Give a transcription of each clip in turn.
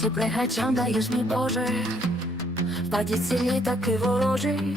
Чи пригачам даєш мій Боже, впаді цілі таки ворожі,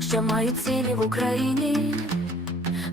що мають цілі в Україні,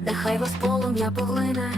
нехай вас полум'я поглине,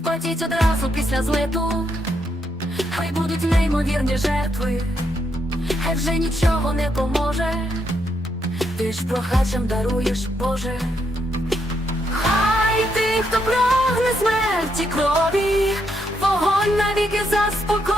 впадіть одразу після злету, хай будуть неймовірні жертви, хай вже нічого не поможе, ти ж прохачем даруєш, Боже. Хай ти, хто прагне смерті крові, вогонь навіки заспокоїть.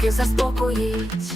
Навіки заспокоїть,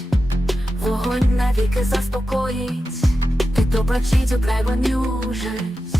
вогонь навіки заспокоїть, ти добрачицю треба нюжить,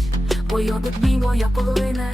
мой обід мій моя полине,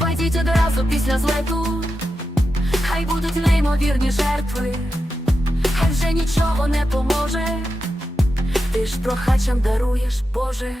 Пойдіть одразу після злету, хай будуть неймовірні жертви, хай вже нічого не поможе, ти ж прохачам даруєш, Боже.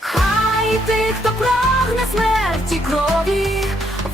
Хай ти, хто прагне смерті крові,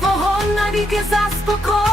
вогонь навіки заспокоїть.